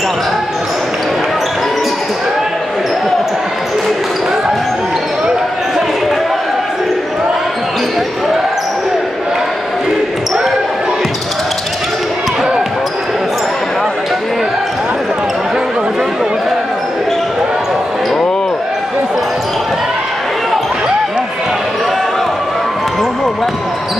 감 사.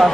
Eu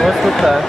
vou escutar.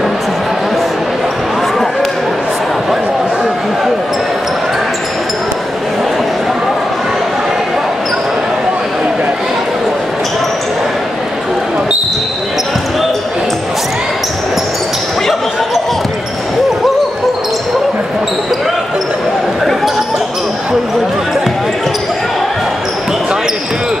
your shoes.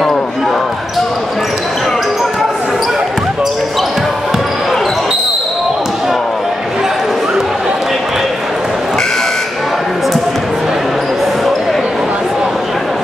Oh, God.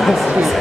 This is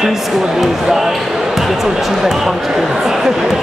preschool days, guys. It's what it seems like punch kids.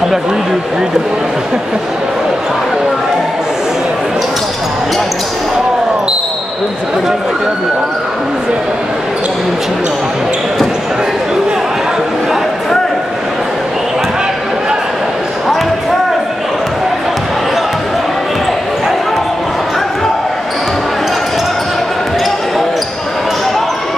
I'm like, redo, redo.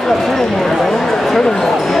ただ、プロも、プロも。